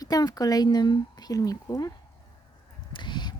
Witam w kolejnym filmiku.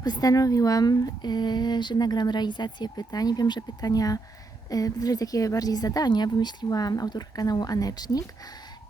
Postanowiłam, y, że nagram realizację pytań. Wiem, że pytania, jest takie bardziej zadania, wymyśliłam autorka kanału Anecznik.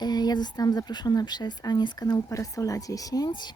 Y, Ja zostałam zaproszona przez Anię z kanału Parasola 10.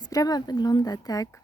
Sprawa wygląda tak,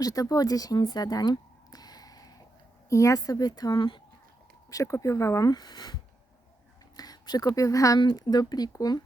że to było 10 zadań. I ja sobie to przekopiowałam. Przekopiowałam do pliku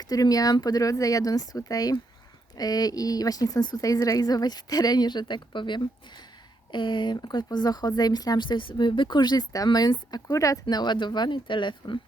który miałam po drodze jadąc tutaj e, i właśnie chcąc tutaj zrealizować w terenie, że tak powiem. E, Akurat po zachodzę i myślałam, że to jest, wykorzystam, mając akurat naładowany telefon.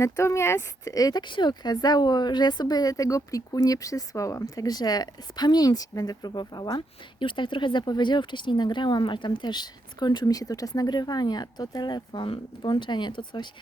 Natomiast e, tak się okazało, że ja sobie tego pliku nie przysłałam, także z pamięci będę próbowała. Już tak trochę zapowiedziało, wcześniej nagrałam, ale tam też skończył mi się to czas nagrywania, to telefon, włączenie, to coś.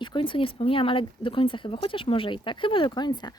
I w końcu nie wspomniałam, ale do końca chyba, chociaż może i tak, chyba do końca.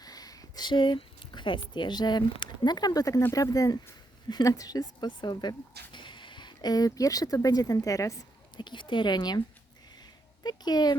Trzy kwestie, że nagram to tak naprawdę na trzy sposoby. Yy, Pierwszy to będzie ten teraz, taki w terenie. Takie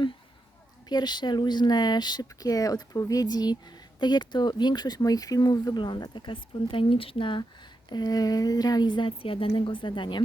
pierwsze luźne, szybkie odpowiedzi, tak jak to większość moich filmów wygląda, taka spontaniczna yy, realizacja danego zadania.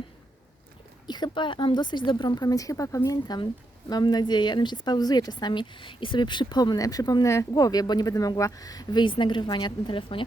I chyba mam dosyć dobrą pamięć, chyba pamiętam, mam nadzieję, znaczy spauzuję czasami i sobie przypomnę, przypomnę w głowie, bo nie będę mogła wyjść z nagrywania na telefonie,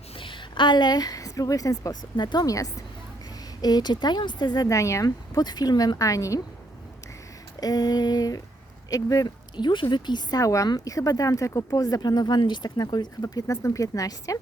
ale spróbuję w ten sposób. Natomiast yy, czytając te zadania pod filmem Ani, yy, jakby już wypisałam i chyba dałam to jako post zaplanowany gdzieś tak na chyba 15-15.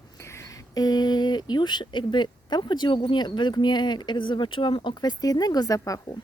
Yy, już jakby tam chodziło głównie według mnie, jak zobaczyłam, o kwestię jednego zapachu.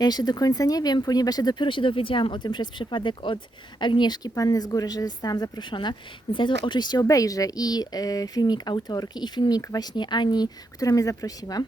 Ja jeszcze do końca nie wiem, ponieważ ja dopiero się dowiedziałam o tym przez przypadek od Agnieszki Panny z Góry, że zostałam zaproszona. Więc ja to oczywiście obejrzę i e, filmik autorki, i filmik właśnie Ani, która mnie zaprosiła.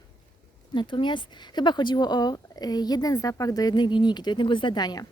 Natomiast chyba chodziło o e, jeden zapach do jednej linijki, do jednego zadania.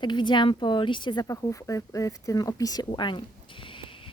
Tak widziałam po liście zapachów e, e, w tym opisie u Ani.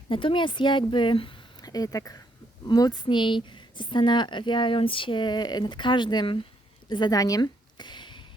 Natomiast ja jakby e, tak mocniej zastanawiając się nad każdym zadaniem,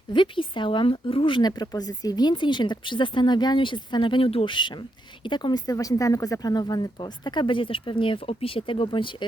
wypisałam różne propozycje, więcej niż jedno, tak przy zastanawianiu się, zastanawianiu dłuższym. I taką listę właśnie dałam jako zaplanowany post. Taka będzie też pewnie w opisie tego bądź yy,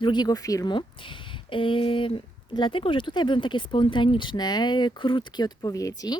drugiego filmu. Yy, dlatego, że tutaj będą takie spontaniczne, krótkie odpowiedzi.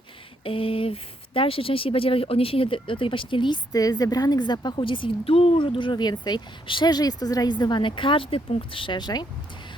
Yy, w dalszej części będzie odniesienie do, tej właśnie listy zebranych zapachów, gdzie jest ich dużo, dużo więcej. Szerzej jest to zrealizowane, każdy punkt szerzej.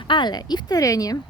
Ale i w terenie,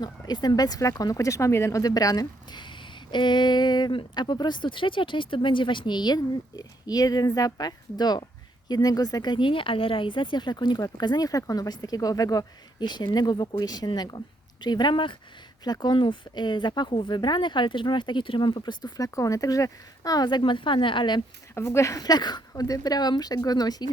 no, jestem bez flakonu, chociaż mam jeden odebrany. Yy, a po prostu trzecia część to będzie właśnie jeden, jeden zapach do jednego zagadnienia, ale realizacja flakonikowa, pokazanie flakonu właśnie takiego owego jesiennego wokół jesiennego. Czyli w ramach flakonów y, zapachów wybranych, ale też w ramach takich, które mam po prostu flakony. Także o, zagmatwane, ale a w ogóle flakon odebrałam, muszę go nosić,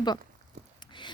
bo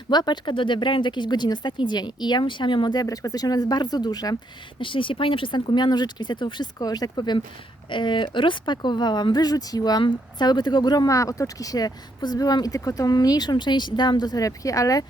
była paczka do odebrania do jakiejś godziny, ostatni dzień i ja musiałam ją odebrać, chociaż ona jest bardzo duża. Na szczęście pani na przystanku miała nożyczki, więc ja to wszystko, że tak powiem, e, rozpakowałam, wyrzuciłam. Całego tego groma otoczki się pozbyłam i tylko tą mniejszą część dałam do torebki, ale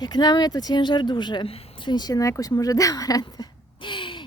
jak na mnie to ciężar duży. W sensie, no jakoś może dałam radę.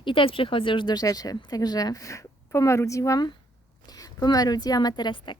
I teraz przechodzę już do rzeczy. Także pomarudziłam, pomarudziłam, a teraz tak.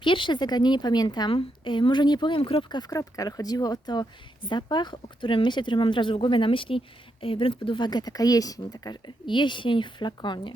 Pierwsze zagadnienie pamiętam, y, może nie powiem kropka w kropkę, ale chodziło o to zapach, o którym myślę, który mam od razu w głowie na myśli, y, biorąc pod uwagę taka jesień, taka jesień w flakonie.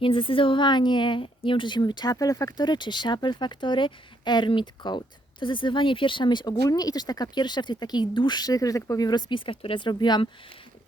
Więc zdecydowanie, nie wiem czy się mówi Chapel Factory, czy Chapel Factory, Hermit Coat. To zdecydowanie pierwsza myśl ogólnie i też taka pierwsza w tych takich dłuższych, że tak powiem, rozpiskach, które zrobiłam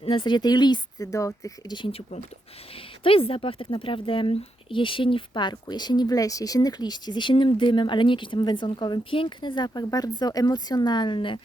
na zasadzie tej listy do tych 10 punktów. To jest zapach tak naprawdę jesieni w parku, jesieni w lesie, jesiennych liści, z jesiennym dymem, ale nie jakimś tam wędzonkowym. Piękny zapach, bardzo emocjonalny.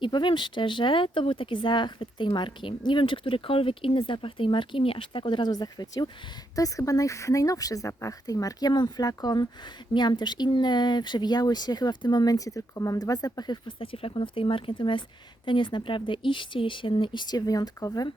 I powiem szczerze, to był taki zachwyt tej marki. Nie wiem, czy którykolwiek inny zapach tej marki mnie aż tak od razu zachwycił. To jest chyba naj, najnowszy zapach tej marki. Ja mam flakon, miałam też inne, przewijały się chyba w tym momencie, tylko mam dwa zapachy w postaci flakonów tej marki, natomiast ten jest naprawdę iście jesienny, iście wyjątkowy.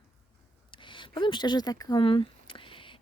Powiem szczerze, taką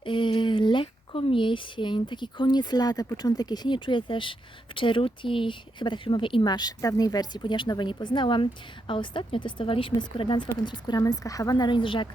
yy, lekką jesień, taki koniec lata, początek jesieni. Czuję też w Ceruti, chyba tak się mówi Imasz, w dawnej wersji, ponieważ nowej nie poznałam, a ostatnio testowaliśmy skóra damska kontra skóra męska Havana Range Jack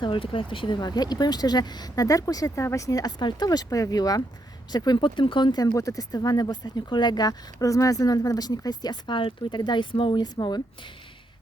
Soul, tylko jak to się wymawia. I powiem szczerze, na darku się ta właśnie asfaltowość pojawiła, że tak powiem, pod tym kątem było to testowane, bo ostatnio kolega rozmawiał ze mną na temat właśnie kwestii asfaltu i tak dalej, smoły, nie smoły.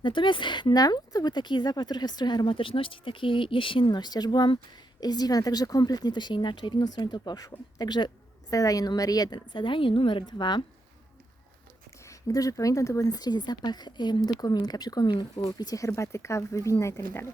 Natomiast na mnie to był taki zapach trochę w stronę aromatyczności, takiej jesienności, aż byłam zdziwiona, także kompletnie to się inaczej, w inną stronę to poszło. Także zadanie numer jeden. Zadanie numer dwa. Jak dobrze pamiętam, to był na zasadzie zapach do kominka, przy kominku, picie herbaty, kawy, wina tak dalej.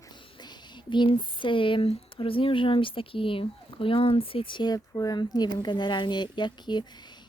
Więc em, rozumiem, że mam być taki kojący, ciepły, nie wiem generalnie jaki,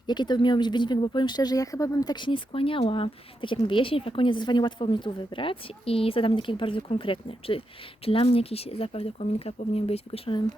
jakie to miało być wydźwięk, bo powiem szczerze, ja chyba bym tak się nie skłaniała. Tak jak mówię, jesień, flakonie zdecydowanie łatwo mi tu wybrać i zadam taki bardzo konkretny. Czy, czy dla mnie jakiś zapach do kominka powinien być w określonym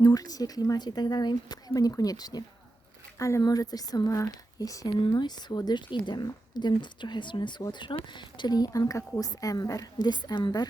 nurcie, klimacie i tak dalej? Chyba niekoniecznie. Ale może coś, co ma jesienność, słodycz i dym. Dym w trochę stronę słodszą, czyli Ankakus Ember, This Ember.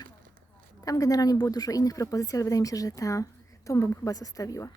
Tam generalnie było dużo innych propozycji, ale wydaje mi się, że ta, tą bym chyba zostawiła.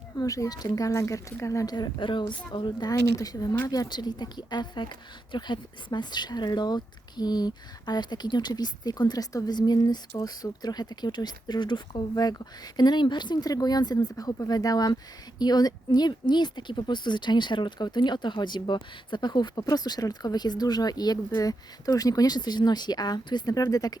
Może jeszcze Gallagher czy Gallagher Rose Old Dining to się wymawia, czyli taki efekt trochę smak szarlotki, ale w taki nieoczywisty, kontrastowy, zmienny sposób, trochę takiego czegoś drożdżówkowego. Generalnie bardzo intrygujący ten zapach opowiadałam i on nie, nie jest taki po prostu zwyczajnie szarlotkowy, to nie o to chodzi, bo zapachów po prostu szarlotkowych jest dużo i jakby to już niekoniecznie coś wnosi, a tu jest naprawdę tak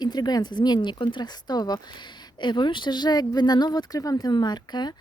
intrygująco, zmiennie, kontrastowo. E, Powiem szczerze, jakby na nowo odkrywam tę markę.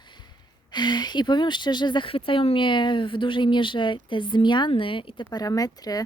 I powiem szczerze, zachwycają mnie w dużej mierze te zmiany i te parametry.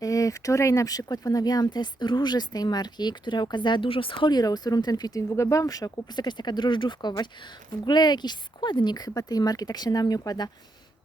Yy, Wczoraj na przykład ponawiałam test róży z tej marki, która ukazała dużo z Holy Rose Room Ten Fitting. W ogóle byłam w szoku, plus jakaś taka drożdżówkowość. W ogóle jakiś składnik chyba tej marki tak się na mnie układa,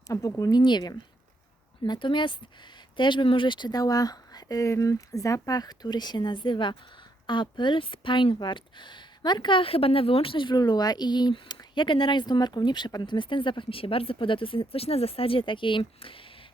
albo ogólnie nie wiem. Natomiast też bym może jeszcze dała ym, zapach, który się nazywa Apple Spineward. Marka chyba na wyłączność w Lulua i ja generalnie z tą marką nie przepadam, natomiast ten zapach mi się bardzo podoba. To jest coś na zasadzie takiej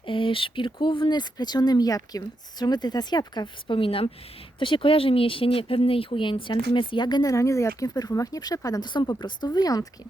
e, szpilkówny z plecionym jabłkiem. Ciągle teraz jabłka wspominam. To się kojarzy mi jesienie, pewne ich ujęcia, natomiast ja generalnie za jabłkiem w perfumach nie przepadam. To są po prostu wyjątki.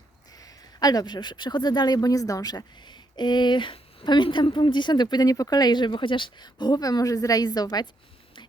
Ale dobrze, już przechodzę dalej, bo nie zdążę. Yy, pamiętam punkt 10, pójdę nie po kolei, żeby chociaż połowę może zrealizować.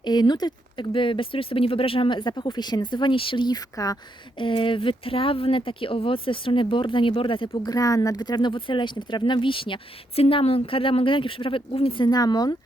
Yy, nuty, jakby, bez których sobie nie wyobrażam zapachów jesiennych. Zdecydowanie śliwka, yy, wytrawne takie owoce w stronę borda, nie borda, typu granat, wytrawne owoce leśne, wytrawna wiśnia, cynamon, kardamon, generalnie przyprawy, głównie cynamon.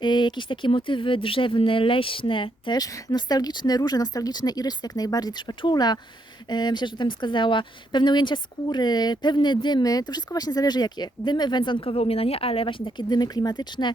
Yy, jakieś takie motywy drzewne, leśne też, nostalgiczne róże, nostalgiczne irysy jak najbardziej, też paczula, myślę, że tam wskazała, pewne ujęcia skóry, pewne dymy, to wszystko właśnie zależy jakie. Dymy wędzonkowe u ale właśnie takie dymy klimatyczne,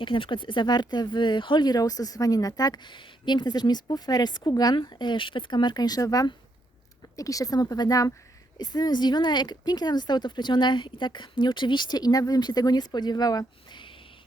jak na przykład zawarte w Holy Rose, stosowanie na tak. Piękny też mi spuffer Skugan, yy, szwedzka marka niszowa. Jakiś czas temu opowiadałam, Jestem zdziwiona, jak pięknie nam zostało to wplecione i tak nieoczywiście i nawet bym się tego nie spodziewała.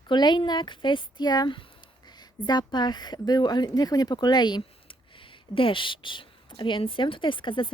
Kolejna kwestia, zapach był, ale chyba nie po kolei, deszcz. Więc ja bym tutaj wskazała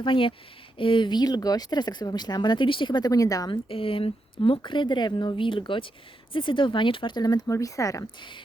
wilgoć, teraz tak sobie pomyślałam, bo na tej liście chyba tego nie dałam. Y, mokre drewno, wilgoć, zdecydowanie czwarty element Molbisara.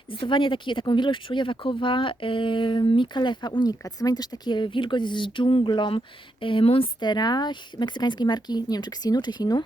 Zdecydowanie taki, taką wilgoć czuje wakowa y, Mikalefa Unika. Zdecydowanie też takie wilgoć z dżunglą y, Monstera, meksykańskiej marki, nie wiem czy Xinu czy Hinu.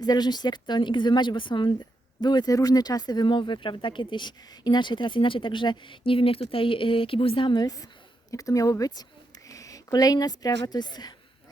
W zależności jak to X wymawiać, bo są były te różne czasy wymowy, prawda, kiedyś inaczej, teraz inaczej, także nie wiem jak tutaj, y, jaki był zamysł, jak to miało być. Kolejna sprawa to jest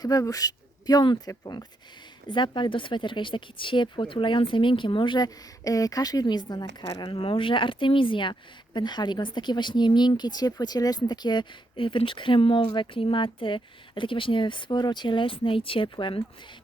chyba już piąty punkt. Zapach do sweterka, jakieś takie ciepło, tulające, miękkie, może y, kaszmir z Donna Karan, może artemizja Penhaligon, takie właśnie miękkie, ciepłe, cielesne, takie y, wręcz kremowe klimaty, ale takie właśnie sporo cielesne i ciepłe.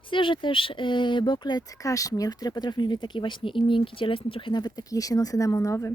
Myślę, że też y, boklet kaszmir, które potrafią być taki właśnie i miękki, cielesny, trochę nawet taki jesienno-cynamonowy.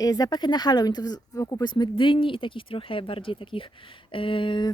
Y, Zapachy na Halloween to wokół powiedzmy dyni i takich trochę bardziej takich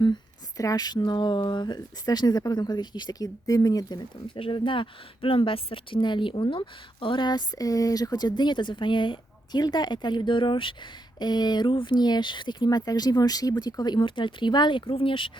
ym, straszno, strasznych zapachów, na przykład jakieś takie dymy, nie dymy. To myślę, że na Blombas Sorcinelli Unum oraz, y, że chodzi o dynię, to zdecydowanie Tilda, Etaliu d'Orange, y, również w tych klimatach Givenchy, butikowe Immortal Tribal, jak również y,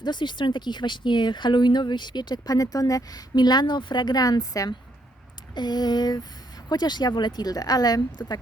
w dosyć stron takich właśnie halloweenowych świeczek Panettone Milano Fragrance. Chociaż ja wolę Tildę, ale to tak.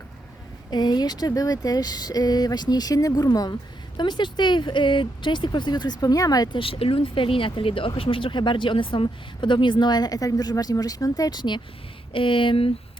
Y, Jeszcze były też y, właśnie jesienne gourmand. To myślę, że tutaj y, część tych produktów, o których wspomniałam, ale też Lunfelin, Atelier de Orchesz, może trochę bardziej, one są podobnie z Noel, Etalin trochę bardziej może świątecznie.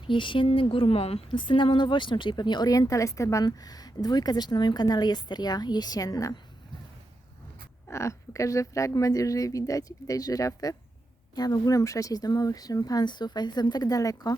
Jesienny gourmand, no z cynamonowością, czyli pewnie Oriental Esteban. Dwójka zresztą na moim kanale jest seria jesienna. A, pokażę fragment, jeżeli widać, widać żyrafę. Ja w ogóle muszę lecieć do małych szympansów, a jestem tak daleko.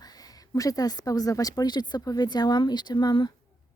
Muszę teraz spauzować, policzyć co powiedziałam. Jeszcze mam,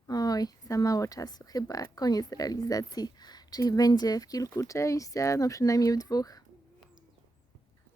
oj, za mało czasu. Chyba koniec realizacji. Czyli będzie w kilku częściach, no przynajmniej w dwóch.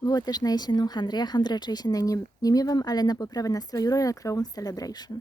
Było też na jesienną handrę. Ja handrę raczej jesiennej nie, nie miewam, ale na poprawę nastroju Royal Crown Celebration.